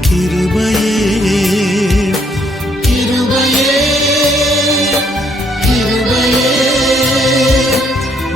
கிருபையே கிருபையே கிருபையே.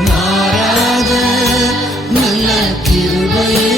மாறாத நல்ல கிருபையே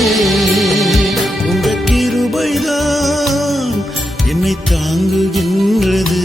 உங்க கிருபைதான் என்னை தாங்குகின்றது.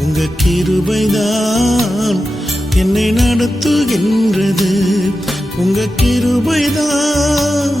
உங்க கிருபைதான் என்னை நடத்துகின்றது. உங்க கிருபைதான்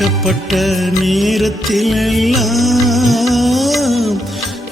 உடைக்கப்பட்ட நேரத்தில் எல்லாம்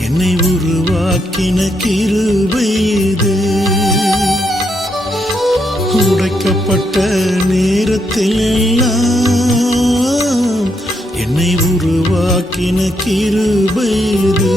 என்னை உருவாக்கின கிருபை இது. உடைக்கப்பட்ட நேரத்தில் எல்லாம் என்னை உருவாக்கின கிருபை இது.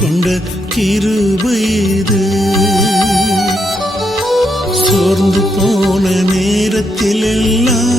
கொண்ட கிருபை சோர்ந்து போன நேரத்தில் எல்லாம்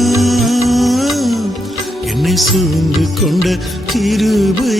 என்னை சூழ்ந்து கொண்ட கிருபை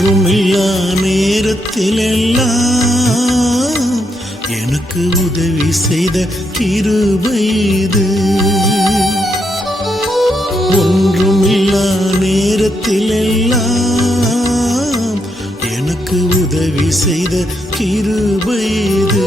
ஒன்றுமில்லா நேரத்தில் எல்லாம் எனக்கு உதவி செய்த கிருபை இது. ஒன்றுமில்லா நேரத்தில் எல்லாம் எனக்கு உதவி செய்த கிருபை இது.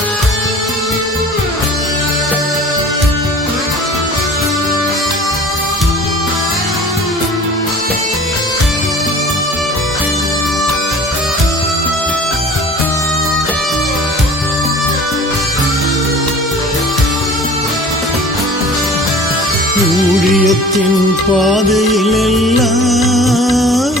ஊழியத்தின் பாதையில் எல்லாம்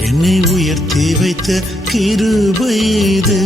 என்னை உயர்த்தி வைத்த கிருபைது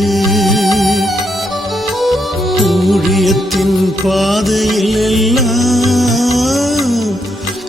ஊழியத்தின் பாதையில் எல்லாம்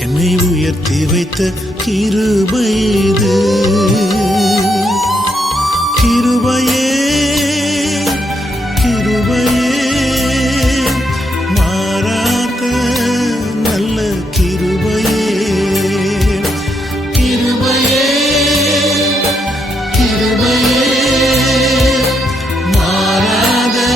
என்னை உயர்த்தி வைத்த கிருபைது